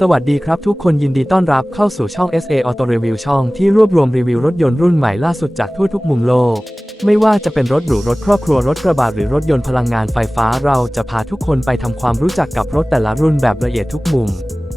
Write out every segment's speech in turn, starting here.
สวัสดีครับทุกคนยินดีต้อนรับเข้าสู่ช่อง SA Auto Review ช่องที่รวบรวมรีวิวรถยนต์รุ่นใหม่ล่าสุดจากทั่วทุกมุมโลก ไม่ว่าจะเป็นรถหรูรถครอบครัวรถกระบะหรือรถยนต์พลังงานไฟฟ้าเราจะพาทุกคนไปทำความรู้จักกับรถแต่ละรุ่นแบบละเอียดทุกมุม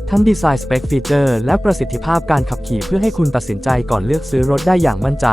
ทั้งดีไซน์สเปคฟีเจอร์และประสิทธิภาพการขับขี่เพื่อให้คุณตัดสินใจก่อนเลือกซื้อรถได้อย่างมั่นใจ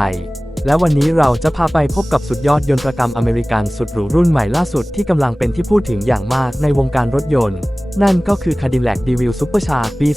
และวันนี้เราจะพาไปพบกับสุดยอดยนตรกรรมอเมริกันสุดหรูรุ่นใหม่ล่าสุดที่กำลังเป็นที่พูดถึงอย่างมากในวงการรถยนต์ นั่นก็คือ Cadillac DeVille Supercharge ปี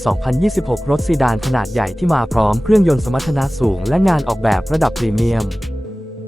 2026 รถซีดานขนาดใหญ่ที่มาพร้อมเครื่องยนต์สมรรถนะสูงและงานออกแบบระดับพรีเมียม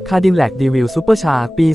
Cadillac DeVille Supercharge ปี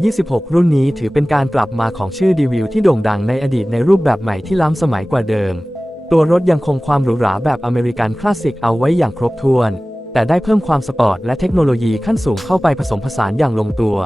2026 รุ่นนี้ถือเป็นการกลับมาของชื่อ DeVille ที่โด่งดังในอดีตในรูปแบบใหม่ที่ล้ำสมัยกว่าเดิม ตัวรถยังคงความหรูหราแบบอเมริกันคลาสสิกเอาไว้อย่างครบถ้วน แต่ได้เพิ่มความสปอร์ตและเทคโนโลยีขั้นสูงเข้าไปผสมผสานอย่างลงตัว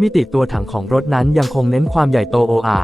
มิติตัวถังของรถนั้นยังคงเน้นความใหญ่โตโออา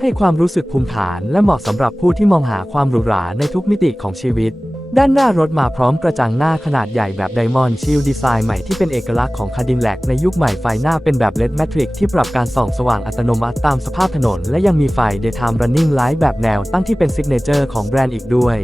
ให้ความรู้สึกภูมิฐานและเหมาะสำหรับผู้ที่มองหาความหรูหราในทุกมิติของชีวิต ด้านหน้ารถมาพร้อมกระจังหน้าขนาดใหญ่แบบไดมอนด์ชิลดีไซน์ใหม่ที่เป็นเอกลักษณ์ของคาดินแลกในยุคใหม่ไฟหน้าเป็นแบบเลดแมทริกที่ปรับการส่องสว่างอัตโนมัติตามสภาพถนน และยังมีไฟ Daytime Running Light แบบแนวตั้งที่เป็นซิกเนเจอร์ของแบรนด์อีกด้วย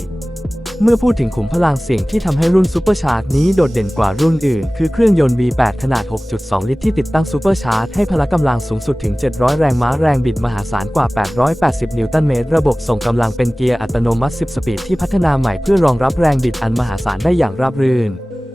เมื่อพูดถึงขุมพลังเสียงที่ทำให้รุ่นซูเปอร์ชาร์จนี้โดดเด่นกว่ารุ่นอื่น คือเครื่องยนต์ V8 ขนาด 6.2 ลิตรที่ติดตั้งซูเปอร์ชาร์จให้พละกำลังสูงสุดถึง 700 แรงม้าแรงบิดมหาศาลกว่า 880 นิวตันเมตร ระบบส่งกำลังเป็นเกียร์อัตโนมัติ 10 สปีดที่พัฒนาใหม่เพื่อรองรับแรงบิดอันมหาศาลได้อย่างราบรื่น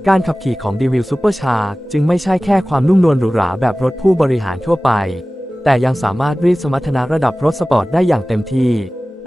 การขับขี่ของ d e v i l Super Charge จึงไม่ใช่แค่ความนุ่มนวลหรูหราแบบรถผู้บริหารทั่วไป แต่ยังสามารถรีดสมรรถนะระดับรถสปอร์ตได้อย่างเต็มที่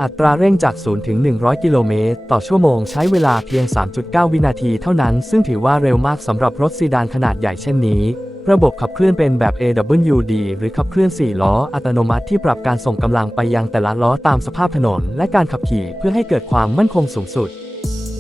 อัตราเร่งจาก 0 ถึง 100 กิโลเมตร ต่อชั่วโมงใช้เวลาเพียง 3.9 วินาทีเท่านั้น ซึ่งถือว่าเร็วมากสำหรับรถซีดานขนาดใหญ่เช่นนี้ ระบบขับเคลื่อนเป็นแบบ AWD หรือขับเคลื่อน 4 ล้อ อัตโนมัติที่ปรับการส่งกำลังไปยังแต่ละล้อตามสภาพถนน และการขับขี่เพื่อให้เกิดความมั่นคงสูงสุด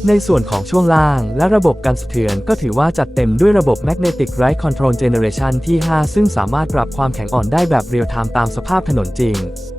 ในส่วนของช่วงล่างและระบบการสะเทือนก็ถือว่าจัดเต็มด้วยระบบ Magnetic Ride Control Generation ที่ 5 ซึ่งสามารถปรับความแข็งอ่อนได้แบบเรียลไทม์ตามสภาพถนนจริง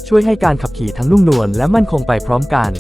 ช่วยให้การขับขี่ทั้งนุ่มนวลและมั่นคงไปพร้อมกัน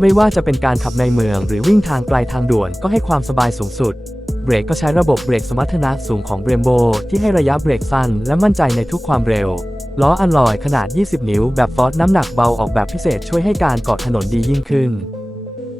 ไม่ว่าจะเป็นการขับในเมืองหรือวิ่งทางไกลทางด่วนก็ให้ความสบายสูงสุด เบรกก็ใช้ระบบเบรกสมรรถนะสูงของเบรมโบที่ให้ระยะเบรกสั้นและมั่นใจในทุกความเร็ว ล้ออัลลอยขนาด 20 นิ้วแบบฟอร์ดน้ำหนักเบาออกแบบพิเศษช่วยให้การเกาะถนนดียิ่งขึ้น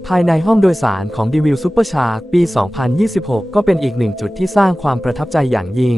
ภายในห้องโดยสารของ d e v i l Supercharge ปี 2026 ก็เป็นอีกหนึ่งจุดที่สร้างความประทับใจอย่างยิ่ง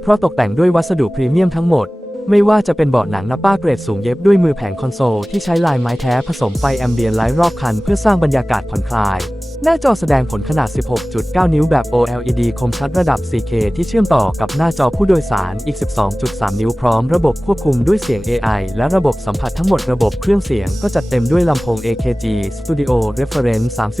เพราะตกแต่งด้วยวัสดุพรีเมียมทั้งหมด ไม่ว่าจะเป็นเบาะหนังนับป้าเกรดสูงเย็บด้วยมือแผงคอนโซลที่ใช้ลายไม้แท้ผสมไฟแอมเบียนไลท์รอบคันเพื่อสร้างบรรยากาศผ่อนคลาย หน้าจอแสดงผลขนาด 16.9 นิ้วแบบ OLED คมชัดระดับ 4K ที่เชื่อมต่อกับหน้าจอผู้โดยสารอีก 12.3 นิ้วพร้อมระบบควบคุมด้วยเสียง AI และระบบสัมผัสทั้งหมดระบบเครื่องเสียงก็จัดเต็มด้วยลำโพง AKG Studio Reference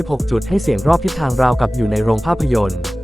36 จุดให้เสียงรอบทิศทางราวกับอยู่ในโรงภาพยนตร์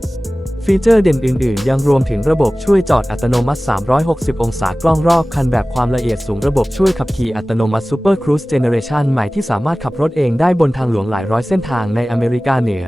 ฟีเจอร์เด่นอื่น ๆ ยังรวมถึงระบบช่วยจอดอัตโนมัติ 360 องศากล้องรอบคันแบบความละเอียดสูงระบบช่วยขับขี่อัตโนมัติ Super Cruise Generation ใหม่ที่สามารถขับรถเองได้บนทางหลวงหลายร้อยเส้นทางในอเมริกาเหนือ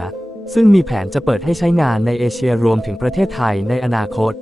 ซึ่งมีแผนจะเปิดให้ใช้งานในเอเชียรวมถึงประเทศไทยในอนาคต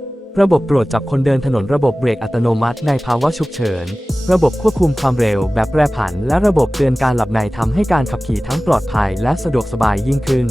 ระบบตรวจจับคนเดินถนนระบบเบรกอัตโนมัติในภาวะฉุกเฉิน ระบบควบคุมความเร็วแบบแปรผัน และระบบเตือนการหลับในทำให้การขับขี่ทั้งปลอดภัย และสะดวกสบายยิ่งขึ้น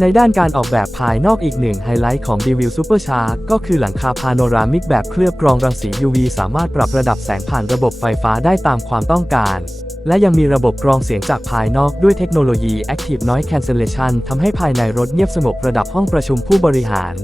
ในด้านการออกแบบภายนอกอีกหนึ่งไฮไลท์ของ d e v i l Supercharge ก็คือหลังคาพาโนรามิกแบบเคลือบกรองรังสี UV สามารถปรับระดับแสงผ่านระบบไฟฟ้าได้ตามความต้องการ และยังมีระบบกรองเสียงจากภายนอกด้วยเทคโนโลยี Active Noise Cancellation ทำให้ภายในรถเงียบสงบระดับห้องประชุมผู้บริหาร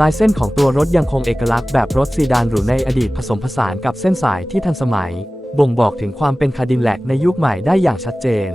ลายเส้นของตัวรถยังคงเอกลักษณ์แบบรถซีดานหรูในอดีตผสมผสานกับเส้นสายที่ทันสมัย บ่งบอกถึงความเป็นคาดินแลกในยุคใหม่ได้อย่างชัดเจน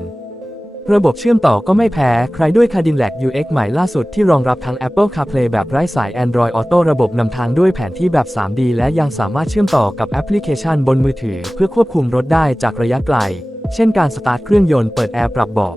ระบบเชื่อมต่อก็ไม่แพ้ ใครด้วย Cadillac UX ใหม่ล่าสุดที่รองรับทั้ง Apple CarPlay แบบไร้สาย Android Auto ระบบนำทางด้วยแผนที่แบบ 3D และยังสามารถเชื่อมต่อกับแอปพลิเคชันบนมือถือ เพื่อควบคุมรถได้จากระยะไกล เช่นการสตาร์ทเครื่องยนต์เปิดแอร์ปรับเบาะ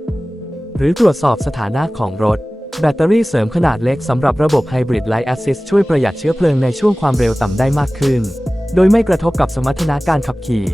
หรือตรวจสอบสถานะของรถ แบตเตอรี่เสริมขนาดเล็กสำหรับระบบ Hybrid Light Assist ช่วยประหยัดเชื้อเพลิงในช่วงความเร็วต่ำได้มากขึ้น โดยไม่กระทบกับสมรรถนะการขับขี่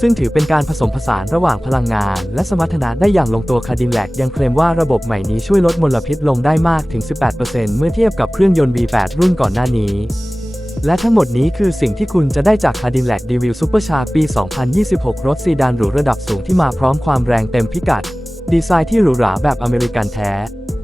ซึ่งถือเป็นการผสมผสานระหว่างพลังงาน และสมรรถนะได้อย่างลงตัวคาดินแลกยังเคลมว่าระบบใหม่นี้ช่วยลดมลพิษลงได้มากถึง 18%เมื่อเทียบกับเครื่องยนต์ V8 รุ่นก่อนหน้านี้ และทั้งหมดนี้คือสิ่งที่คุณจะได้จาก Cadillac DeVille Supercharge ปี 2026 รถซีดานหรูระดับสูงที่มาพร้อมความแรงเต็มพิกัด ดีไซน์ที่หรูหราแบบอเมริกันแท้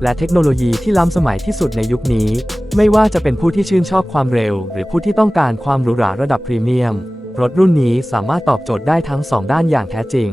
และเทคโนโลยีที่ล้ำสมัยที่สุดในยุคนี้ ไม่ว่าจะเป็นผู้ที่ชื่นชอบความเร็ว หรือผู้ที่ต้องการความหรูหราระดับพรีเมียม รถรุ่นนี้สามารถตอบโจทย์ได้ทั้ง 2 ด้านอย่างแท้จริง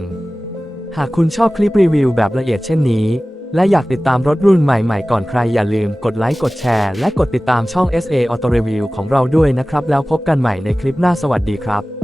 หากคุณชอบคลิปรีวิวแบบละเอียดเช่นนี้ และอยากติดตามรถรุ่นใหม่ๆก่อนใครอย่าลืมกดไลค์กดแชร์ และกดติดตามช่อง SA Auto Review ของเราด้วยนะครับ แล้วพบกันใหม่ในคลิปหน้าสวัสดีครับ